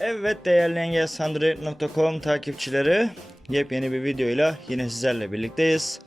Evet değerli engelsandroid.com takipçileri yepyeni bir videoyla yine sizlerle birlikteyiz.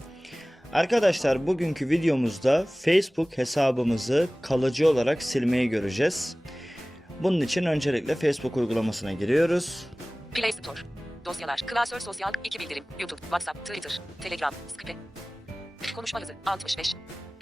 Arkadaşlar bugünkü videomuzda Facebook hesabımızı kalıcı olarak silmeyi göreceğiz. Bunun için öncelikle Facebook uygulamasına giriyoruz. Play Store. Dosyalar, klasör sosyal, 2 bildirim, YouTube, WhatsApp, Twitter, Telegram, Skype. Konuşma hızı, 65.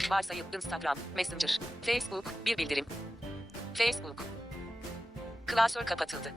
Varsayım, Instagram, Messenger, Facebook, 1 bildirim. Facebook. Klasör kapatıldı.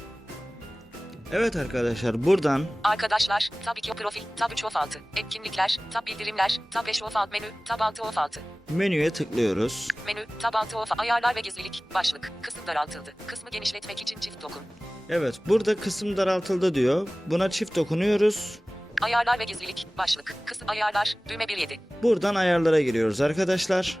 Evet arkadaşlar buradan Arkadaşlar, tab 2 profil, tab 3 of 6. Etkinlikler, tab bildirimler, tab 5 of 6 menü, tab 6 of 6. menüye tıklıyoruz. Menü, tab 6 of ayarlar ve gizlilik, başlık, kısım daraltıldı. Kısmı genişletmek için çift dokun. Evet burada kısım daraltıldı diyor. Buna çift dokunuyoruz. Ayarlar ve gizlilik, başlık, kısım ayarlar, düğme 1.7. Buradan ayarlara giriyoruz arkadaşlar.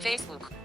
Facebook.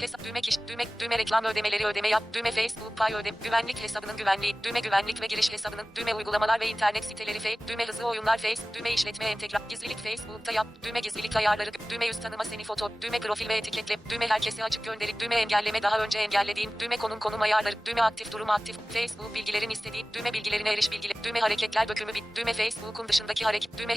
Hesap düğme kişi, düğme, düğme reklam ödemeleri ödeme yap, düğme Facebook pay ödem, güvenlik hesabının güvenliği, düğme güvenlik ve giriş hesabının, düğme uygulamalar ve internet siteleri Face, düğme hızlı oyunlar Face, düğme işletme entegre, gizlilik Facebook'ta yap, düğme gizlilik ayarları, düğme yüz tanıma seni foto, düğme profil ve etiketle, düğme herkese açık gönderi, düğme engelleme daha önce engellediğim, düğme konum konum ayarları, düğme aktif durum aktif, Facebook bilgilerin istediği, düğme bilgilerine eriş bilgiler, düğme hareketler dökümü bit, düğme Facebook'un dışındaki hareket, düğme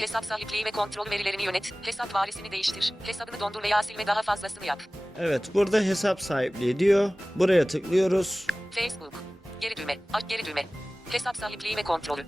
hesap sahipliği ve kontrol verilerini yönet, hesap varisini değiştir, hesabını dondur veya sil ve daha fazlasını yap. Evet burada hesap sahipliği diyor. Buraya tıklıyoruz. Facebook. Geri düğme. Aç geri düğme. Hesap sahipliği ve kontrolü.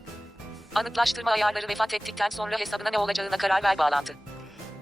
Anıtlaştırma ayarları vefat ettikten sonra hesabına ne olacağına karar ver bağlantı.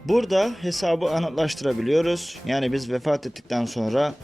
Burada hesabı anıtlaştırabiliyoruz. Yani biz vefat ettikten sonra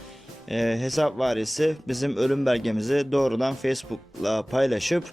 e, hesap varisi bizim ölüm belgemizi doğrudan Facebook'la paylaşıp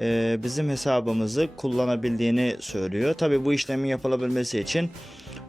e, bizim hesabımızı kullanabildiğini söylüyor. Tabi bu işlemin yapılabilmesi için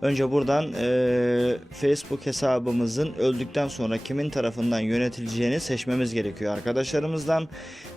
önce buradan e, Facebook hesabımızın öldükten sonra kimin tarafından yönetileceğini seçmemiz gerekiyor arkadaşlarımızdan.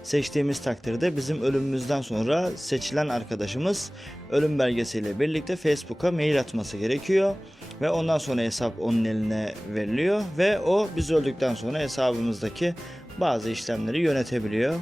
Seçtiğimiz takdirde bizim ölümümüzden sonra seçilen arkadaşımız ölüm belgesiyle birlikte Facebook'a mail atması gerekiyor ve ondan sonra hesap onun eline veriliyor ve o biz öldükten sonra hesabımızdaki bazı işlemleri yönetebiliyor.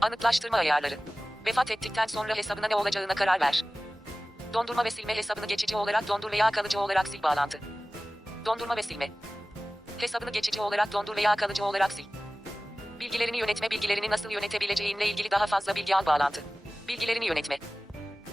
Anıtlaştırma ayarları. Vefat ettikten sonra hesabına ne olacağına karar ver. Dondurma ve silme hesabını geçici olarak dondur veya kalıcı olarak sil bağlantı. Dondurma ve silme. Hesabını geçici olarak dondur veya kalıcı olarak sil. Bilgilerini yönetme bilgilerini nasıl yönetebileceğinle ilgili daha fazla bilgi al bağlantı. Bilgilerini yönetme.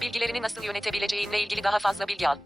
Bilgilerini nasıl yönetebileceğinle ilgili daha fazla bilgi al.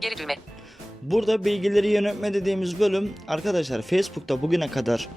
Geri düğme. Burada bilgileri yönetme dediğimiz bölüm arkadaşlar Facebook'ta bugüne kadar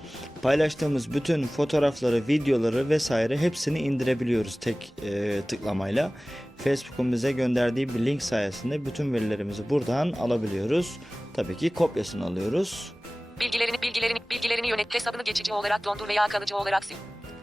paylaştığımız bütün fotoğrafları, videoları vesaire hepsini indirebiliyoruz tek e, tıklamayla. Facebook'un bize gönderdiği bir link sayesinde bütün verilerimizi buradan alabiliyoruz. Tabii ki kopyasını alıyoruz. Bilgilerini bilgilerini bilgilerini yönet hesabını geçici olarak dondur veya kalıcı olarak sil.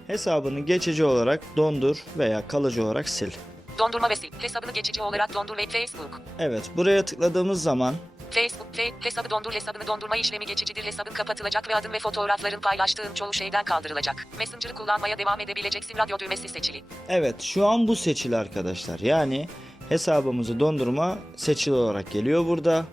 Hesabını geçici olarak dondur veya kalıcı olarak sil. Dondurma ve sil. Hesabını geçici olarak dondur ve Facebook. Evet buraya tıkladığımız zaman Facebook, fe, hesabı dondur hesabını dondurma işlemi geçicidir hesabın kapatılacak ve adın ve fotoğrafların paylaştığın çoğu şeyden kaldırılacak. Messenger'ı kullanmaya devam edebileceksin radyo düğmesi seçili. evet şu an bu seçili arkadaşlar. Yani hesabımızı dondurma seçili olarak geliyor burada.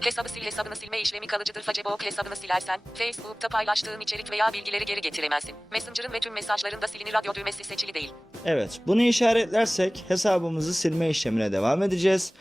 Hesabı sil hesabını silme işlemi kalıcıdır Facebook hesabını silersen, Facebook'ta paylaştığın içerik veya bilgileri geri getiremezsin. Messenger'ın ve tüm mesajlarında silinir radyo düğmesi seçili değil. Evet bunu işaretlersek hesabımızı silme işlemine devam edeceğiz.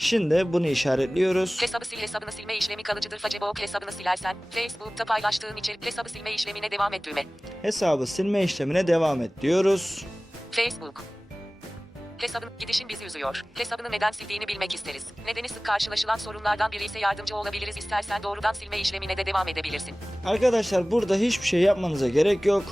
Şimdi bunu işaretliyoruz. Hesabı sil hesabını silme işlemi kalıcıdır Facebook hesabını silersen, Facebook'ta paylaştığın içerik hesabı silme işlemine devam et düğme. Hesabı silme işlemine devam et diyoruz. Facebook. Hesabın gidişin bizi üzüyor. Hesabını neden sildiğini bilmek isteriz. Nedeni sık karşılaşılan sorunlardan biri ise yardımcı olabiliriz. İstersen doğrudan silme işlemine de devam edebilirsin. Arkadaşlar burada hiçbir şey yapmanıza gerek yok.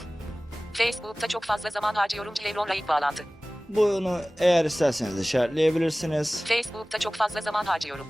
Facebook'ta çok fazla zaman harcıyorum. Clevron Layık bağlantı. Bunu eğer isterseniz işaretleyebilirsiniz. Facebook'ta çok fazla zaman harcıyorum.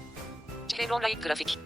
Clevron Layık grafik.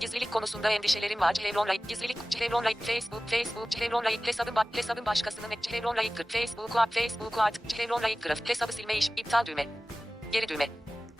Gizlilik konusunda endişelerim var. Clevron Layık gizlilik. Clevron Layık Facebook Facebook Clevron Layık hesabın bak hesabın başkasının et Clevron Layık. Facebook Facebook art Clevron Layık grafik hesabı silme iş iptal düğme. Geri düğme.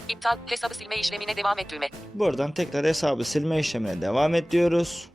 İptal hesabı silme işlemine devam et düğme. Buradan tekrar hesabı silme işlemine devam et diyoruz.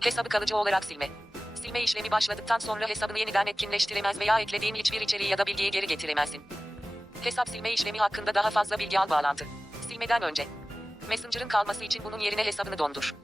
Hesabı kalıcı olarak silme. Silme işlemi başladıktan sonra hesabını yeniden etkinleştiremez veya eklediğin hiçbir içeriği ya da bilgiyi geri getiremezsin. Hesap silme işlemi hakkında daha fazla bilgi al bağlantı. Silmeden önce. Messenger'ın kalması için bunun yerine hesabını dondur.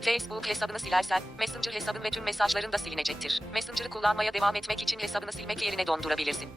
Facebook hesabını silersen, Messenger hesabın ve tüm mesajların da silinecektir. Messenger'ı kullanmaya devam etmek için hesabını silmek yerine dondurabilirsin.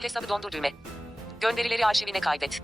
Hesabı dondur düğme. Gönderileri arşivine kaydet.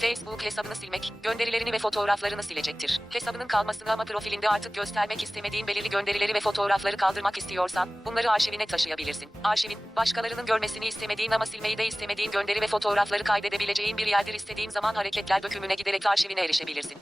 Facebook hesabını silmek, gönderilerini ve fotoğraflarını silecektir. Hesabının kalmasını ama profilinde artık göstermek istemediğin belirli gönderileri ve fotoğrafları kaldırmak istiyorsan, bunları arşivine taşıyabilirsin. Arşivin, başkalarının görmesini istemediğin ama silmeyi de istemediğin gönderi ve fotoğrafları kaydedebileceğin bir yerdir istediğin zaman hareketler dökümüne giderek arşivine erişebilirsin.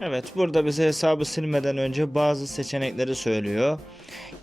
Evet burada bize hesabı silmeden önce bazı seçenekleri söylüyor.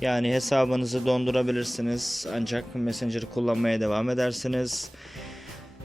Yani hesabınızı dondurabilirsiniz ancak Messenger'ı kullanmaya devam edersiniz.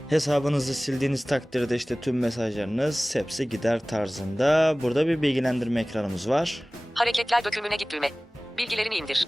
Hesabınızı sildiğiniz takdirde işte tüm mesajlarınız hepsi gider tarzında. Burada bir bilgilendirme ekranımız var. Hareketler dökümüne git düğme. Bilgilerini indir.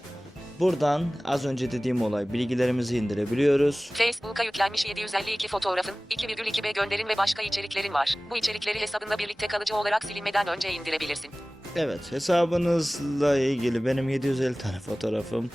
Buradan az önce dediğim olay bilgilerimizi indirebiliyoruz. Facebook'a yüklenmiş 752 fotoğrafın, 2,2B gönderin ve başka içeriklerin var. Bu içerikleri hesabında birlikte kalıcı olarak silinmeden önce indirebilirsin. Evet hesabınızla ilgili benim 750 tane fotoğrafım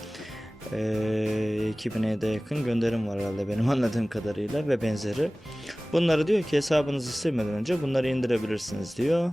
eee 2000'e de yakın gönderim var herhalde benim anladığım kadarıyla ve benzeri. Bunları diyor ki hesabınızı silmeden önce bunları indirebilirsiniz diyor.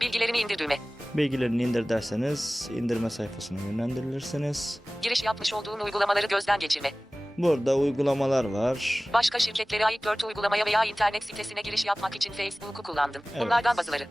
Bilgilerini indir düğme. Bilgilerini indir derseniz indirme sayfasına yönlendirilirsiniz. Giriş yapmış olduğun uygulamaları gözden geçirme. Burada uygulamalar var. Başka şirketlere ait 4 uygulamaya veya internet sitesine giriş yapmak için Facebook'u kullandım. Evet. Bunlardan bazıları.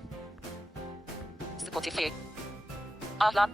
Spotify. Ahlan.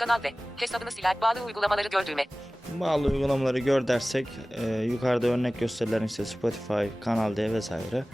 Kanal D. Hesabını siler bağlı uygulamaları gördüğüme. Bağlı uygulamaları gör dersek eee, yukarıda örnek gösterilen işte Spotify, Kanal D vesaire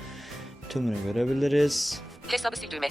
tümünü görebiliriz. Hesabı sil düğme.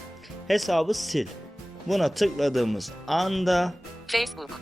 Hesabı sil. Buna tıkladığımız anda Facebook.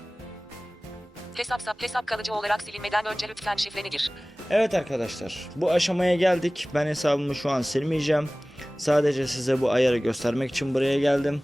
Hesap hesap kalıcı olarak silinmeden önce lütfen şifreni gir. Evet arkadaşlar bu aşamaya geldik. Ben hesabımı şu an silmeyeceğim. Sadece size bu ayarı göstermek için buraya geldim.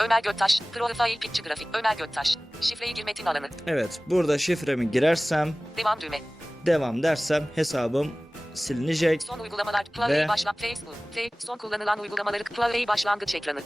Ömer Göktaş. Profile Picture Grafik. Ömer Göktaş. Şifreyi gir metin alanı. Evet burada şifremi girersem Devam düğme. devam dersem hesabım silinecek. Son uygulamalar. Play Ve- başla. Facebook. Son kullanılan uygulamaları. Play başlangıç ekranı.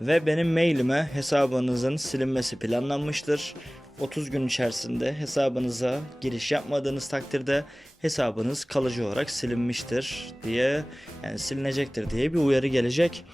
Ve benim mailime hesabınızın silinmesi planlanmıştır. 30 gün içerisinde hesabınıza giriş yapmadığınız takdirde hesabınız kalıcı olarak silinmiştir diye yani silinecektir diye bir uyarı gelecek.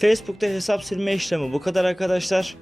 Facebook'ta hesap silme işlemi bu kadar arkadaşlar.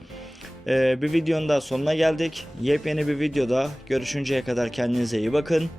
Ee, bir videonun daha sonuna geldik. Yepyeni bir videoda görüşünceye kadar kendinize iyi bakın.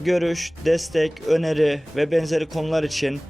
Görüş, destek, öneri ve benzeri konular için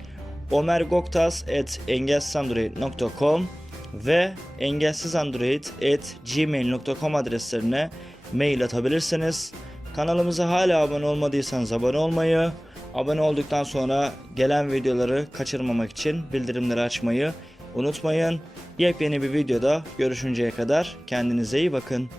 omergoktas.engelsizandroid.com ve engelsizandroid.gmail.com adreslerine mail atabilirsiniz. Kanalımıza hala abone olmadıysanız abone olmayı, abone olduktan sonra gelen videoları kaçırmamak için bildirimleri açmayı unutmayın. Yepyeni bir videoda görüşünceye kadar kendinize iyi bakın.